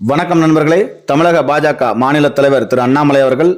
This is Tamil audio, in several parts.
வணக்கம் நண்பர்களே. தமிழக பாஜக மாநில தலைவர் திரு அண்ணாமலை அவர்கள்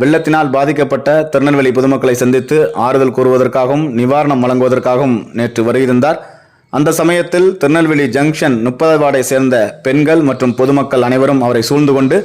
வெள்ளத்தினால் பாதிக்கப்பட்ட திருநெல்வேலி பொதுமக்களை சந்தித்து ஆறுதல் கூறுவதற்காகவும் நிவாரணம் வழங்குவதற்காகவும் நேற்று வருகிருந்தார் அந்த சமயத்தில் திருநெல்வேலி ஜங்ஷன் முப்பது வார்டை சேர்ந்த பெண்கள் மற்றும் பொதுமக்கள் அனைவரும் அவரை சூழ்ந்து கொண்டு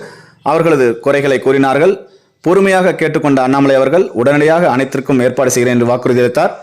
அவர்களது குறைகளை கூறினார்கள். பொறுமையாக கேட்டுக்கொண்ட அண்ணாமலை அவர்கள் உடனடியாக அனைத்திற்கும் ஏற்பாடு செய்கிறேன் என்று வாக்குறுதி அளித்தார்.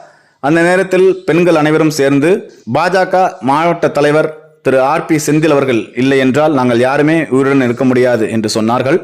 அந்த நேரத்தில் பெண்கள் அனைவரும் சேர்ந்து பாஜக மாவட்ட தலைவர் திரு ஆர் பி செந்தில் அவர்கள் இல்லை என்றால் நாங்கள் யாருமே உயிருடன் இருக்க முடியாது என்று சொன்னார்கள்.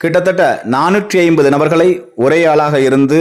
கிட்டத்தட்ட நானூற்றி ஐம்பது நபர்களை ஒரே ஆளாக இருந்து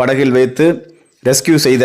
படகில் வைத்து ரெஸ்கியூ செய்த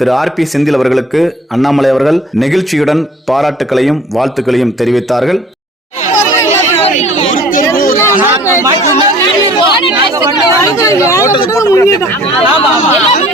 திரு ஆர் பி செந்தில் அவர்களுக்கு அண்ணாமலை அவர்கள் நெகிழ்ச்சியுடன் பாராட்டுக்களையும் வாழ்த்துக்களையும் தெரிவித்தார்கள். Dress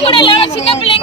கூட இல்லாம சின்ன பிள்ளைங்க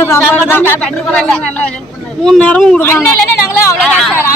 dress கூட இல்லை. பாப்பாலாம் dress இல்லாம இருக்கு சார். மூணு நேரமும் கொடுப்பாங்க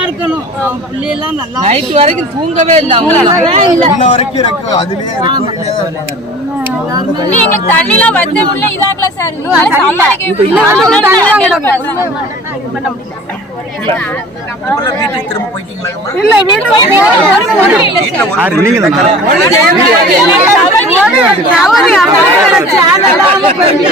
இருக்கணும் அவன் பிள்ளையெல்லாம் நல்லா நைட் வரைக்கும் தூங்கவே இல்லை இன்ன வரைக்கும் இருக்கு அதுலயே தண்ணிலாம் வந்து உள்ள இதாகல சார் முடியல. வீட்டுக்கு திரும்ப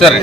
சார்.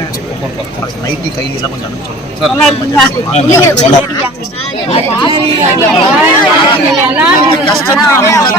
நைட்டி எல்லாம் கொஞ்சம் அனுப்பிச்சு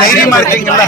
தைரியமா. இருக்கீங்கல்ல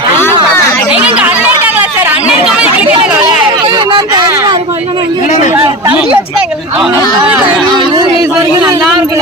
நல்லா இருக்கு